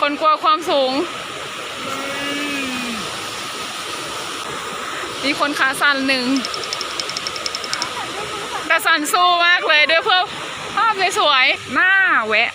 คนกลัวความสูง มีคนขาสั่นหนึ่ง แต่สั่นสู้มากเลยด้วยเพื่อภาพสวยๆหน้าแวะ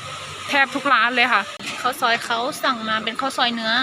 แทบทุกร้านเลยค่ะข้าวซอยเขาสั่งมาเป็นข้าวซอยเนื้อ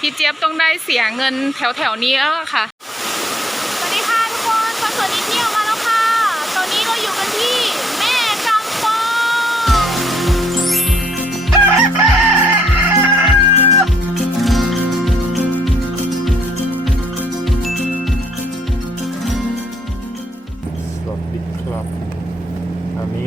พี่เจี๊ยบต้องได้เสียเงินแถวแถวๆนี้แล้วล่ะค่ะ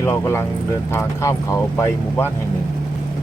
เรากำลังเดินทางข้ามเขาไปหมู่บ้านแห่งหนึ่ง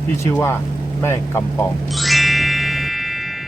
ที่ชื่อว่าแม่กำปอง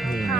นี่ไง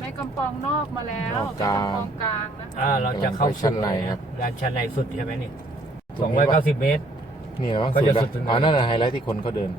แม่กำปองนอกมาแล้วนอกกลางแม่กำปองกลางนะคะ อ่าเราจะเข้าไปชั้นในครับ ด้านชั้นในสุดใช่ไหมนี่ตสรองงนี้ร้อยปะเก้าสิบเมตร นี่เหรอก็สุดจะแล้วสุดตรงนั้นอ๋อนั่นแหละไฮไลท์ที่คนเขาเดิน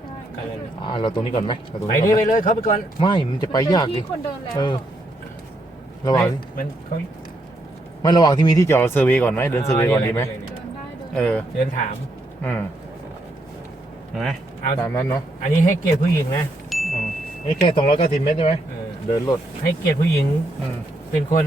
ใช่กันเลย อ่าเราตรงนี้ก่อนไหมเราตรงไปนี้นี่ก่อนไปไหมเลยเข้าไปก่อนไม่มันจะไปยากดิ มันเป็นที่คนเดินแล้วเออ ระหว่างไม่มันเขาไม่ระหว่างที่มีที่จอดเราเซอร์เวย์ก่อนไหมเดินเซอร์เวย์ก่อนดีไหมเดินได้ เดินเออเดินถามอืมเห็นไหมเอา ตามนั้นเนาะอันนี้ให้เกียรติผู้หญิงนะอืมนี่แค่สองร้อยเก้าสิบเมตรใช่ไหมเออเดินรถให้เกียรติผู้หญิงอืมเป็นคน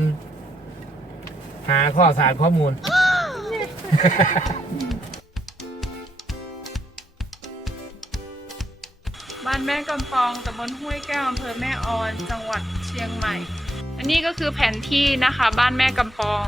หาข้อสารข้อมูล บ้านแม่กำปองตำบลห้วยแก้วอำเภอแม่ออน จังหวัดเชียงใหม่ อันนี้ก็คือแผนที่นะคะ บ้านแม่กำปอง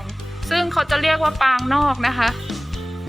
ซึ่งเขาจะเรียกว่าปางนอกนะคะ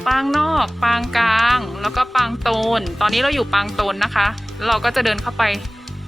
ปางนอกปางกลาง แล้วก็ปางโตน ตอนนี้เราอยู่ปางโตนนะคะ เราก็จะเดินเข้าไป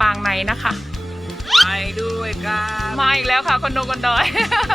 ปางในนะคะไปด้วยกันมาอีกแล้วค่ะคนโดคนดอย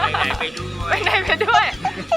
ไปไหนไปด้วยไปไหนไปด้วย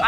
ไป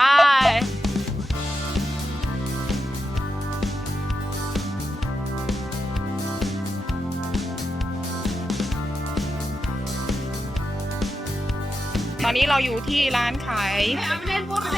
ตอนนี้เราอยู่ที่ร้านขาย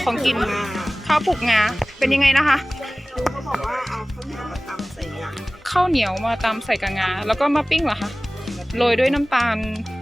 ของกิน ข้าวปลุกงา เป็นยังไงนะคะเขาบอกว่าเอาข้าวเหนียวมาตำใส่งาข้าวเหนียวมาตำใส่กะงา แล้วก็มาปิ้งเหรอคะโรยด้วยน้ำตาล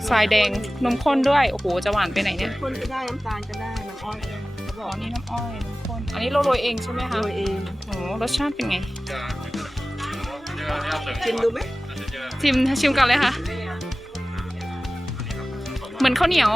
ทรายแดงนมข้นด้วยโอ้โหจะหวานไปไหนเนี่ยคนก็ได้น้ำตาลก็ได้น้ำอ้อยก็ได้เขาบอ๋ออกนี่น้ำอ้อยน้ำข้นอันนี้เราโรยเองใช่ไหมคะโรยเองโอ้รสชาติเป็นไง กินดูไหมชิมชิมกันเลยค่ะ เหมือนข้าวเหนียว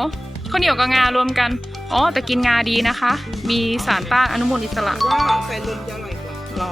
ข้าวเหนียวกับงารวมกัน อ๋อแต่กินงาดีนะคะ มีสารต้านอนุมูลอิสระว่าใส่ลมจะอร่อยกว่าหรอ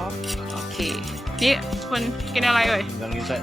โอเค นี่คุณกินอะไรเอ่ยตรงนี้ใส่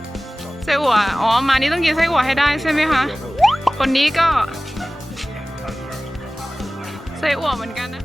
ไส้อั่วอ๋อมานี่ต้องกินไส้อั่วให้ได้ใช่ไหมคะคนนี้ก็ไส้อั่วเหมือนกันนะ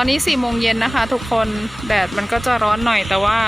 อนนี้สี่โมงเย็นนะคะ ทุกคนแดดมันก็จะร้อนหน่อยแต่ว่า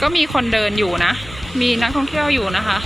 ก็มีคนเดินอยู่นะ มีนักท่องเที่ยวอยู่นะคะ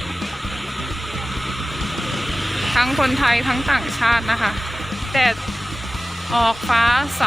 ทั้งคนไทยทั้งต่างชาตินะคะแดดออกฟ้าใส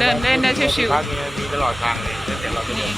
เดินเล่นได้ชิวๆภาคนี้มีตลอดทางเลยแล้วแต่เราจะเดิน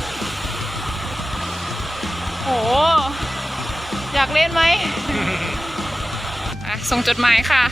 โหอยากเล่นไหมอะส่งจดหมายค่ะ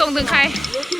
ส่งถึงใครอี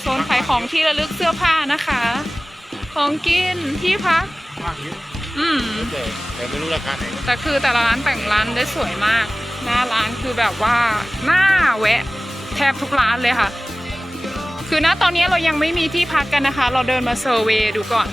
โซนขายของที่ระลึกเสื้อผ้านะคะ ของกินที่พักมากเยอะอืม แต่แต่ไม่รู้ราคาไหนแต่คือแต่ละร้านแต่งร้านได้สวยมาก หน้าร้านคือแบบว่าหน้าแวะ แทบทุกร้านเลยค่ะ คือณตอนนี้เรายังไม่มีที่พักกันนะคะ เราเดินมาเซอร์เวย์ดูก่อน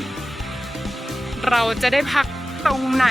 เราจะได้พักตรงไหน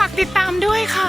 ฝากติดตามด้วยค่ะ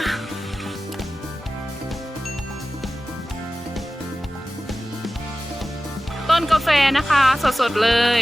ต้นกาแฟนะคะสดๆเลย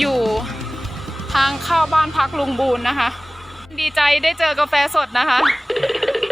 อยู่ทางเข้าบ้านพักลุงบูนนะคะ ดีใจได้เจอกาแฟสดนะคะ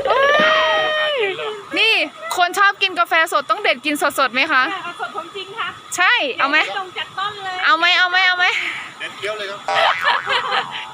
เฮ้ยนี่คนชอบกินกาแฟสดต้องเด็ดกินสดๆไหมคะ เอาสดผมจริงค่ะใช่เอาไหมตรงจากต้นเลย เอาไหมเอาไหมเอาไหมเด็ดเคี้ยวเลยครับ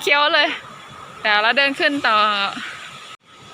เคี้ยวเลย แต่แล้วเดินขึ้นต่อ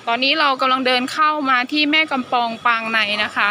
ตอนนี้เรากำลังเดินเข้ามาที่แม่กำปองปางในนะคะ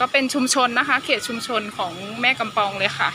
ก็เป็นชุมชนนะคะ เขตชุมชนของแม่กำปองเลยค่ะ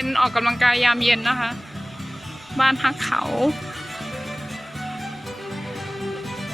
ย็นออกกำลังกายยามเย็นนะคะ บ้านพักเขา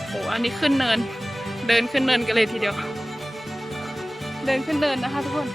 โอ้อันนี้ขึ้นเนิน เดินขึ้นเนินกันเลยทีเดียว เดินขึ้นเนินนะคะทุกคน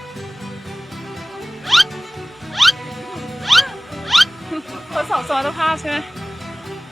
ทดสอบสมรรถภาพใช่ไหม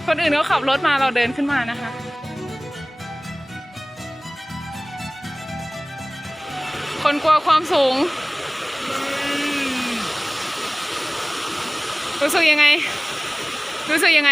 คนอื่นเขาขับรถมาเราเดินขึ้นมานะคะคนกลัวความสูง รู้สึกยังไง รู้สึกยังไง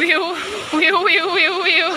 วิว วิว วิว วิว วิว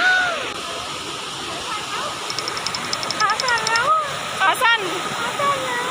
ขาสั่นแล้วอะขาสั่น ขาสั่นแล้ว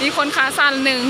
มีคนขาสั่นหนึ่ง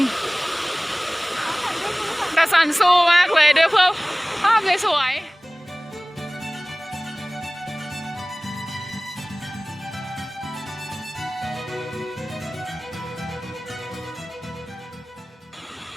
แต่สั่นสู้มากเลยด้วยเพื่อภาพสวย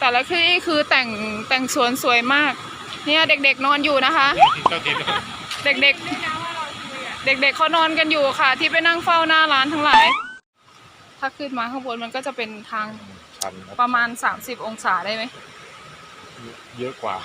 แต่ละที่คือแต่งแต่งสวนสวยมาก เนี่ยเด็กๆนอนอยู่นะคะ เด็กๆ เด็กๆเขานอนกันอยู่ค่ะ ที่ไปนั่งเฝ้าหน้าร้านทั้งหลาย ถ้าขึ้นมาข้างบนมันก็จะเป็นทางชันครับประมาณ 30 องศาได้ไหมเยอะกว่า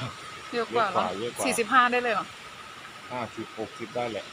เยอะกว่าเหรอเยอะกว่าสี่สิบห้าได้เลยเหรอห้าสิบหกสิบได้แหละ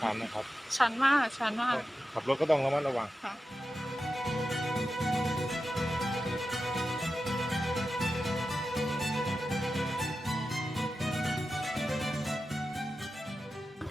ชันนะครับ ชันมากชันมาก ขับรถก็ต้องระมัดระวังค่ะ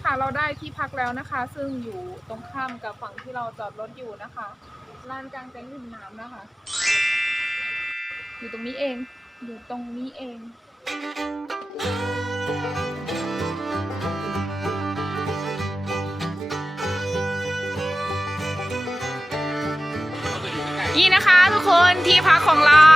ค่ะเราได้ที่พักแล้วนะคะ ซึ่งอยู่ตรงข้ามกับฝั่งที่เราจอดรถอยู่นะคะลานกลางเต็นท์ริมน้ำนะคะ อยู่ตรงนี้เอง อยู่ตรงนี้เองนี่นะคะทุกคนที่พักของเรา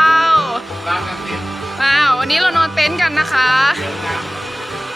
ว้าววันนี้เรานอนเต็นท์กันนะคะ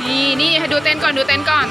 นี่นี่ให้ดูเต็นท์ก่อนดูเต็นท์ก่อน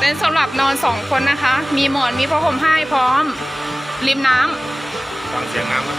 เต็นท์สำหรับนอนสองคนนะคะ มีหมอนมีผ้าห่มให้พร้อม ริมน้ำฟังเสียงน้ำครับ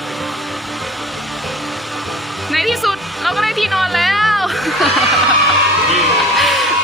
ในที่สุดเราก็ได้ที่นอนแล้ว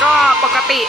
ก็ปกติ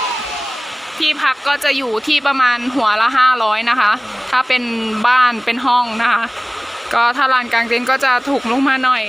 ที่พักก็จะอยู่ที่ประมาณหัวละห้าร้อยนะคะ ถ้าเป็นบ้านเป็นห้องนะคะ ก็ถ้าลานกลางเต็นท์ก็จะถูกลงมาหน่อย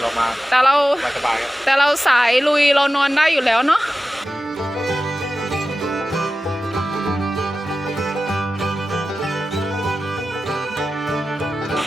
เรามาแต่เราสบายๆครับแต่เราสายลุยเรานอนได้อยู่แล้วเนาะ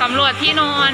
สำรวจที่นอน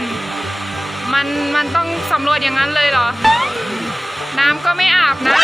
มันมันต้องสำรวจอย่างนั้นเลยเหรอ น้ำก็ไม่อาบนะ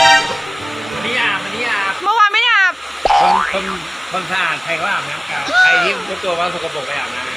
วันนี้อาบวันนี้อาบเมื่อวานไม่อาบ คนคนคนสะอาดใครก็อาบน้ำกันใครที่รู้ตัวว่าสกปรกไปอาบน้ำ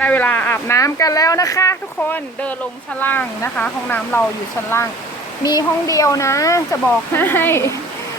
ได้เวลาอาบน้ำกันแล้วนะคะ ทุกคนเดินลงชั้นล่างนะคะ ห้องน้ำเราอยู่ชั้นล่าง มีห้องเดียวนะ จะบอกให้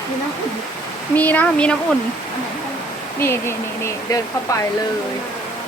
มีน้ำอุ่นมีนะมีน้ำอุ่นนี่นี่นี่นี่เดินเข้าไปเลย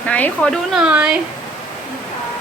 ไหนขอดูหน่อย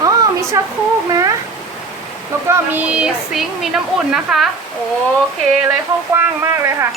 อ๋อมีชักโครกนะ แล้วก็มีซิงค์มีน้ำอุ่นนะคะ โอเคเลยห้องกว้างมากเลยค่ะ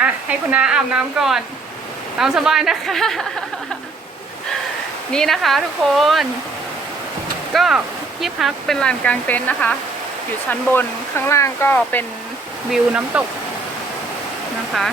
อะ ให้คุณน้าอาบน้ำก่อนตามสบายนะคะ นี่นะคะทุกคน ก็ที่พักเป็นลานกลางเต็นท์นะคะ อยู่ชั้นบนข้างล่างก็เป็นวิวน้ำตกนะคะ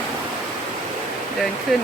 เดินขึ้น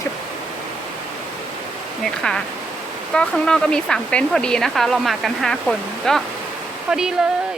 ชึบเนี่ยค่ะก็ข้างนอกก็มีสามเต็นท์พอดีนะคะ เรามากันห้าคนก็พอดีเลย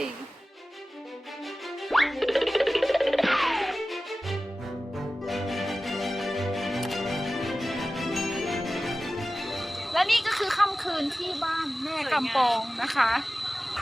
และนี่ก็คือค่ำคืนที่บ้านแม่กำปองนะคะ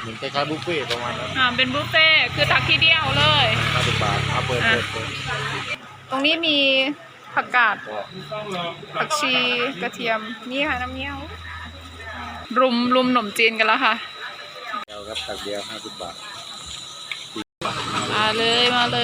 เหมือนคล้ายๆบุฟเฟ่ต์ประมาณนั้นอ่าเป็นบุฟเฟ่ต์คือตักทีเดียวเลยห้าสิบบาทเอาเปิดเปิดเปิด ตรงนี้มี ผักกาดก็ผักชีกระเทียมนี่ค่ะน้ำเงี้ยว รุมรุมหนมจีนกันแล้วค่ะเดียวครับตักเดียวห้าสิบบาทมาเลยมาเล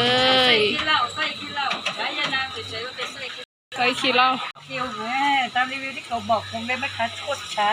ยขี้เหล้าใส่ขี้เหล้าใช้ยานางเฉยๆว่าเป็นใส่ขี้ใส่ขี้เหล้าเคียวแม่ตามรีวิวที่เขาบอกคงได้ไหมคะโคตรช้า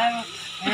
แหม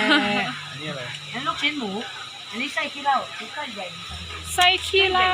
อันนี้อะไรนั่นลูกชิ้นหมู อันนี้ไส้ขี้เหล้าที่ก็ใหญ่ใส่ขี้เหล้า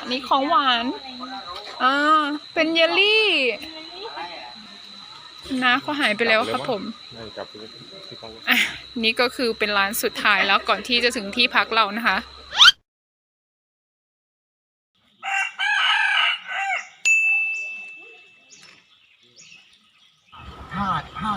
อันนี้ของหวาน อ่าเป็นเยลลี่ นะเขาหายไปแล้วครับผมนี่ก็คือเป็นร้านสุดท้ายแล้วก่อนที่จะถึงที่พักเรานะคะ ห้าห้า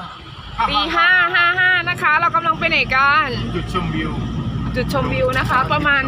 ตีห้าห้าห้านะคะ เรากำลังไปไหนกัน จุดชมวิว จุดชมวิวนะคะ ประมาณ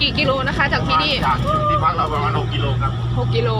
กี่กิโลนะคะ จากที่นี่จากที่พักเราประมาณ6กิโลครับหกกิโล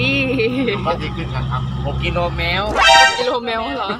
นี่มาที่ขึ้นกันครับ6กิโลแมวกิโลเมลเหรอ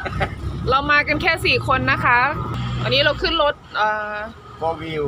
เรามากันแค่สี่คนนะคะ วันนี้เราขึ้นรถเอ่อโฟวิว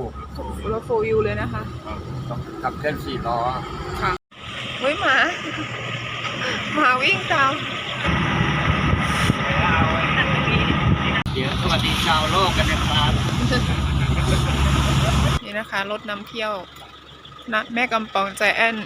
รถโฟวิวเลยนะคะกับเคลื่อนสี่ล้อค่ะเฮ้ยหมาหมาวิ่งตาม เดี๋ยวสวัสดีชาวโลกกันนะครับ นี่นะคะรถนำเที่ยวนะแม่กำปองใจแอน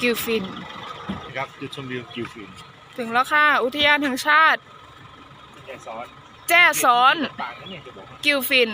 กิลฟินครับจุดชมวิวกิวฟินถึงแล้วค่ะ อุทยานแห่งชาติแกซ้อนแจ้ซ้อนต่างกันเนี่ยจะบอกกิลฟิน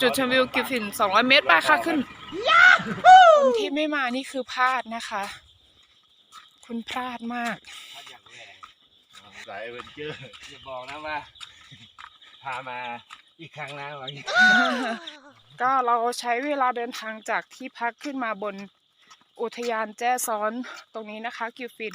จุดชมวิวกิลฟิน 200 เมตรไปค่ะขึ้นคนที่ไม่มานี่คือพลาดนะคะ คุณพลาดมาก สายเวนเจอร์อย่าบอกนะว่า พามา อีกครั้งนะวันนี้ก็เราใช้เวลาเดินทางจากที่พักขึ้นมาบนอุทยานแจ้ซ้อนตรงนี้นะคะ กิวฟิน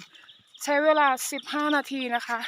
ใช้เวลา 15 นาทีนะคะ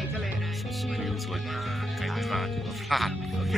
มาหนากว่านี้ก็เลยชิววิวสวยมากใครไม่มาถือว่าพลาดๆโอเค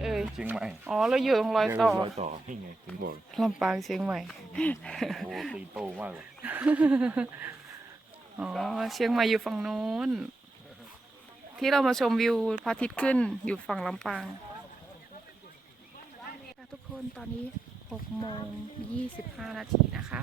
เอ้ยเชียงใหม่อ๋อเราอยู่ตรงรอยต่อรอยต่อนี่ไงถึงบอกลำปางเชียงใหม่ โอ้ตีโตมากเลย อ๋อเชียงใหม่อยู่ฝั่งนู้น ที่เรามาชมวิวพระอาทิตย์ขึ้นอยู่ฝั่งลำปางค่ะทุกคนตอนนี้6โมง25 นาทีนะคะ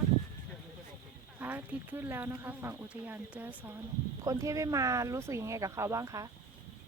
พระอาทิตย์ขึ้นแล้วนะคะ ฝั่งอุทยานแจ้ซ้อน คนที่ไม่มารู้สึกยังไงกับเขาบ้างคะ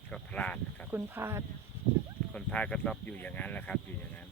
ก็พลาดครับคุณพาด คนพลาดก็ต้องอยู่อย่างนั้นแหละครับ อยู่อย่างนั้น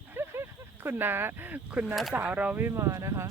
คุณน้าคุณน้าสาวเราไม่มานะคะ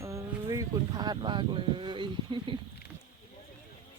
เอ้ยคุณพลาดมากเลย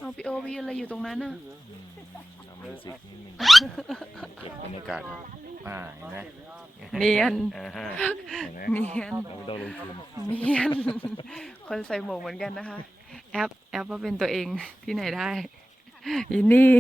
เอาพี่โอไปยืนอะไรอยู่ตรงนั้นน่ะทำมิวสิกนิดนึงเก็บบรรยากาศครับอ่าเห็นไหมเนียนอ่าฮะเห็นไหมเนียนเราไม่ต้องลงทุนเนียน คนใส่หมวกเหมือนกันนะคะ แอปแอปว่าเป็นตัวเองที่ไหนได้อินนี่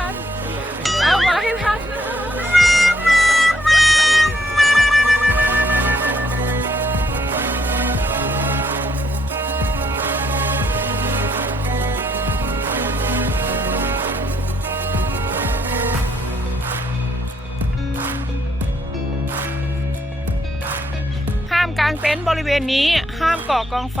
ต็นท์บริเวณนี้ห้ามก่อกองไฟ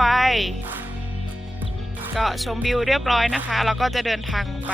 ก็ชมวิวเรียบร้อยนะคะ แล้วก็จะเดินทางไป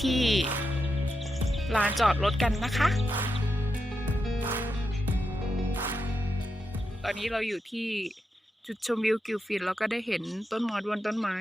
ที่ลานจอดรถกันนะคะ ตอนนี้เราอยู่ที่จุดชมวิวกิวฟินแล้วก็ได้เห็นต้นมอดบนต้นไม้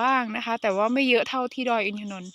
บ้างนะคะ แต่ว่าไม่เยอะเท่าที่ดอยอินทนนท์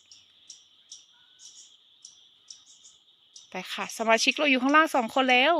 แต่ค่ะ สมาชิกเราอยู่ข้างล่างสองคนแล้ว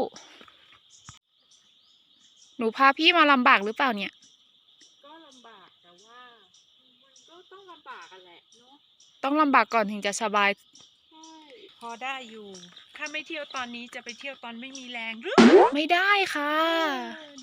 นูพาพี่มาลำบากหรือเปล่าเนี่ย ก็ลำบากแต่ว่า มันก็ต้องลำบากกันแหละเนาะต้องลำบากก่อนถึงจะสบาย ใช่ พอได้อยู่ ถ้าไม่เที่ยวตอนนี้จะไปเที่ยวตอนไม่มีแรงหรือไม่ได้ค่ะ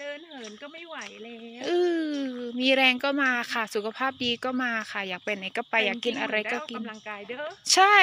เดินเหินก็ไม่ไหวแล้วเออมีแรงก็มาค่ะ สุขภาพดีก็มาค่ะ อยากไปไหนก็ไปอยากกินอะไรก็กินกำลังกายเด้อใช่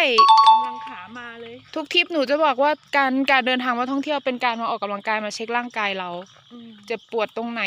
กำลังขามาเลย ทุกทริปหนูจะบอกว่าการการเดินทางมาท่องเที่ยวเป็นการมาออกกำลังกายมาเช็คร่างกายเราอืมจะปวดตรงไหน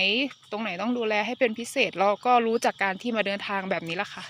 ตรงไหนต้องดูแลให้เป็นพิเศษเราก็รู้จากการที่มาเดินทางแบบนี้ละค่ะ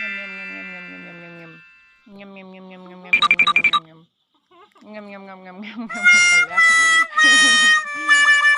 ยำยำยำยำยำยำยำยำยำยำยำยำยำยำยำยำยำ งามงามงามงามงามงามไปแล้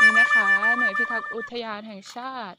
นี่นะคะ หน่วยพิทักษ์อุทยานแห่งชาติ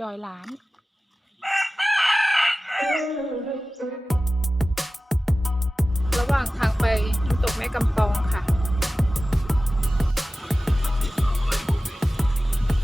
ดอยล้านระหว่างทางไปน้ำตกแม่กำปองค่ะ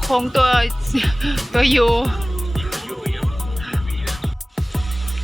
คงตัวตัวยู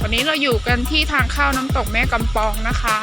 วันนี้เราอยู่กันที่ทางเข้าน้ำตกแม่กำปองนะคะ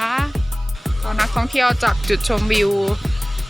ตอนักท่องเที่ยวจากจุดชมวิว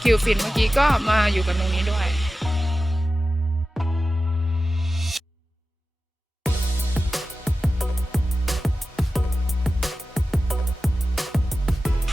กิวฟินเมื่อกี้ก็มาอยู่กันตรงนี้ด้วย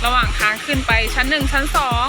ระหว่างทางขึ้นไปชั้นหนึ่งชั้นสอง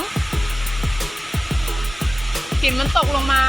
หินมันตกลงมา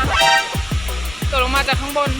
ตกลงมาจากข้างบน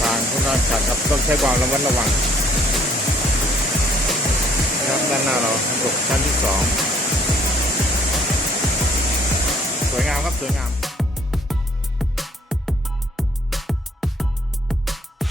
ทางค่อนข้างชันครับต้องใช้ความระมัดระวัง นะครับ ด้านหน้าเราน้ำตกชั้นที่สองสวยงามครับ สวยงาม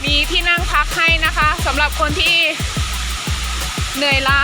มีที่นั่งพักให้นะคะสำหรับคนที่เหนื่อยล้า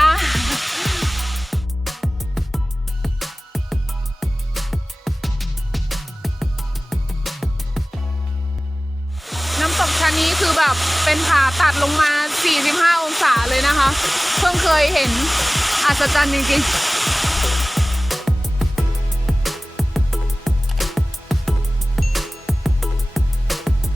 น้ำตกชั้นนี้คือแบบเป็นผาตัดลงมา 45 องศาเลยนะคะ เพิ่งเคยเห็นอัศจรรย์จริงๆ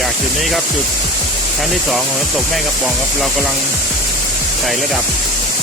จากจุดนี้ครับจุดชั้นที่สองของน้ำตกแม่กระปองครับ เรากำลังไต่ระดับ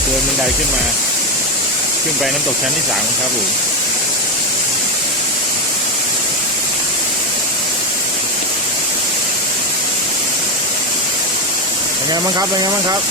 เดินบันไดขึ้นมา ขึ้นไปน้ำตกชั้นที่สามครับผมเป็น ไงบ้างครับเป็นไงบ้างครับ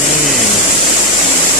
นี่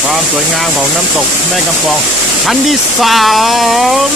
ความสวยงามของน้ำตกแม่กำปองชั้นที่สาม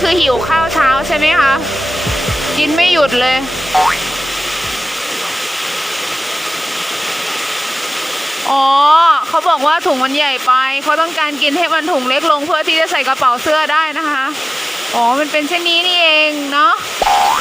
คือหิวข้าวเช้าใช่ไหมคะ กินไม่หยุดเลยอ๋อเขาบอกว่าถุงมันใหญ่ไป เขาต้องการกินให้มันถุงเล็กลงเพื่อที่จะใส่กระเป๋าเสื้อได้นะคะ อ๋อ มันเป็นเช่นนี้นี่เองเนาะ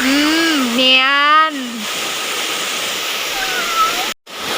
อืม เนียน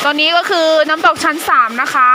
ตอนนี้ก็คือน้ำตกชั้น 3 นะคะ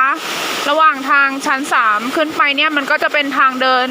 ระหว่างทางชั้น 3 ขึ้นไปเนี่ยมันก็จะเป็นทางเดิน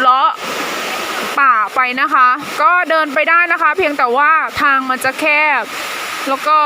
เลาะ ป่าไปนะคะ ก็เดินไปได้นะคะ เพียงแต่ว่าทางมันจะแคบ แล้วก็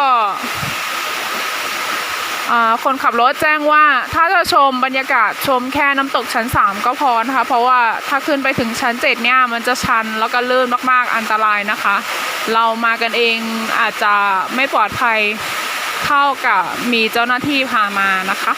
คนขับรถแจ้งว่าถ้าจะชมบรรยากาศชมแค่น้ำตกชั้น 3 ก็พอนะคะ เพราะว่าถ้าขึ้นไปถึงชั้น 7 เนี่ย มันจะชันแล้วก็ลื่นมากๆอันตรายนะคะ เรามากันเองอาจจะไม่ปลอดภัยเท่ากับมีเจ้าหน้าที่พามานะคะ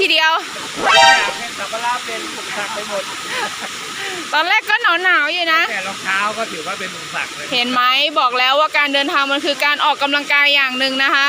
ทีเดียว สับปะรดเป็นอุปสรรคไปหมด ตอนแรกก็หนาวหนาวๆอยู่นะ แต่รองเท้าก็ถือว่าเป็นอุปสรรคเลยเห็นไหมบอกแล้วว่าการเดินทางมันคือการออกกำลังกายอย่างหนึ่งนะคะ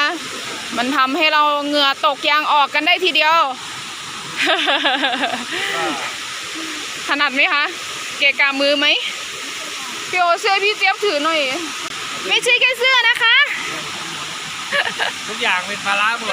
มันทำให้เราเหงื่อตกยางออกกันได้ทีเดียว ถนัดไหมคะ เกะกามือไหมพี่โอเสื้อพี่เจี๊ยบถือหน่อย ไม่ใช่แค่เสื้อนะคะ ทุกอย่างเป็นภาระหมด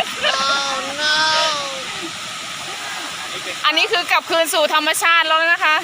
อันนี้คือกลับคืนสู่ธรรมชาติแล้วนะคะ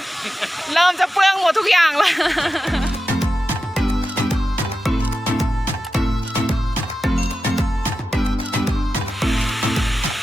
เริ่มจะเปลื้องหมดทุกอย่างแล้ว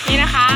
นี่นะคะ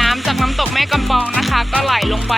น้ำจากน้ำตกแม่กำปองนะคะ ก็ไหลลงไป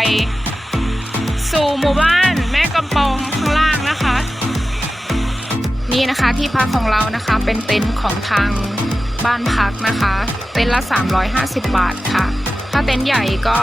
สู่หมู่บ้านแม่กำปองข้างล่างนะคะ นี่นะคะที่พักของเรานะคะเป็นเต็นท์ของทางบ้านพักนะคะ เต็นท์ละ 350 บาทค่ะ ถ้าเต็นท์ใหญ่ก็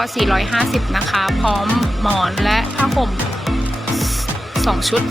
450 นะคะ พร้อมหมอนและผ้าห่ม 2 ชุด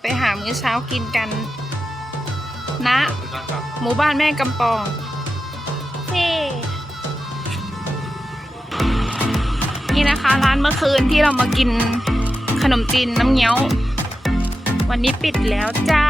ไปหามื้อเช้ากินกันณหมู่บ้านแม่กำปองเฮ้นี่นะคะร้านเมื่อคืนที่เรามากินขนมจีนน้ำเงี้ยว วันนี้ปิดแล้วจ้า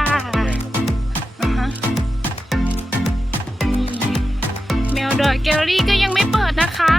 ดอยแกลเลอรี่ก็ยังไม่เปิดนะคะ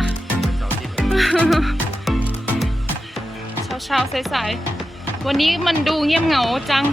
เช้าเช้าๆสายๆวันนี้มันดูเงียบเหงาจัง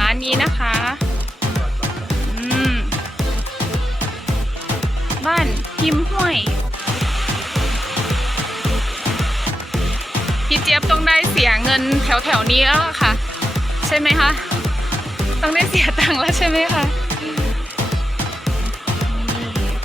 ร้านนี้นะคะ อืม บ้านพิมพ์ห้วยพี่เจี๊ยบต้องได้เสียเงินแถวแถวๆนี้แล้วล่ะค่ะ ใช่ไหมคะ ต้องได้เสียตังค์แล้วใช่ไหมคะ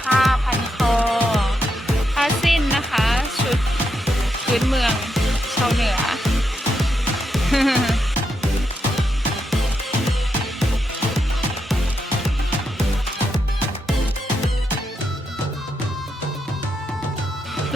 ผ้าพันคอผ้าสิ้นนะคะ ชุดพื้นเมืองชาวเหนือ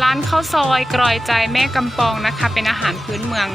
ร้านข้าวซอยกรอยใจแม่กำปองนะคะ เป็นอาหารพื้นเมือง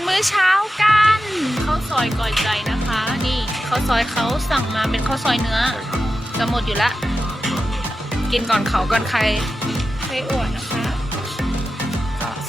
านมื้อเช้ากันข้าวซอยกรอยใจนะคะ นี่ข้าวซอยเขาสั่งมาเป็นข้าวซอยเนื้อจะหมดอยู่ละ กินก่อนเขาก่อนใครไม่อวดนะคะ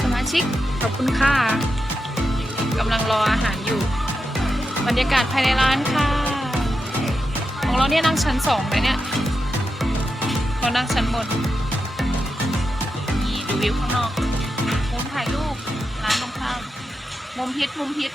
สมาชิกขอบคุณค่ะกำลังรออาหารอยู่ บรรยากาศภายในร้านค่ะ ของเราเนี่ยนั่งชั้นสองเลยเนี่ยเรานั่งชั้นบนนี่ดูวิวข้างนอกมุมถ่ายรูป มุมพิษมุมพิษ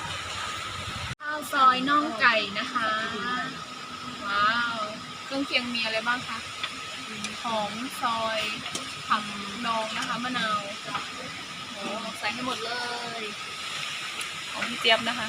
ข้าวซอยน่องไก่นะคะ ว้าว เครื่องเคียงมีอะไรบ้างคะหอมซอยผักดองนะคะมะนาวโอ้ใส่ให้หมดเลยของพี่เจี๊ยบนะคะ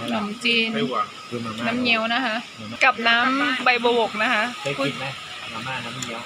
ขนมจีน ไม่หวานคือมันน้ำเงี้ยวนะคะ กับน้ำใบบัวบกนะคะเคยกินไหมมาม่าน้ำเงี้ยว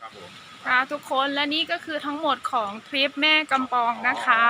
ครับผม ค่ะทุกคนและนี่ก็คือทั้งหมดของทริปแม่กำปองนะคะ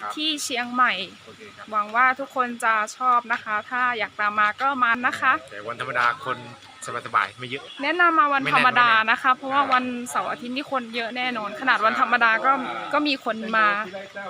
ครับ ที่เชียงใหม่ โอเคครับ หวังว่าทุกคนจะชอบนะคะ ถ้าอยากตามมาก็มานะคะ แต่วันธรรมดาคนสบายๆไม่เยอะ แนะนำมาวันไม่ธรแน่รมดาไม่แน่นะคะ เพราะว่าวันเสาร์อาทิตย์นี่คนเยอะแน่นอน ขนาดวันธรรมดาก็ก็มีคนมา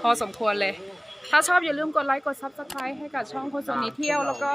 พอสมควรเลย ถ้าชอบอย่าลืมกดไลค์กด subscribe ให้กับช่องคนสนีเที่ยวแล้วก็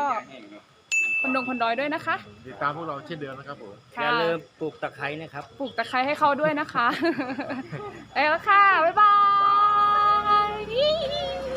คนดงคนดอยด้วยนะคะ ติดตามพวกเราเช่นเดิมนะครับผม อค่ะ ย่าลืมปลูกตะไคร้นะครับ ปลูกตะไคร้ให้เขาด้วยนะคะ ไปแล้วค่ะ บ๊ายบาย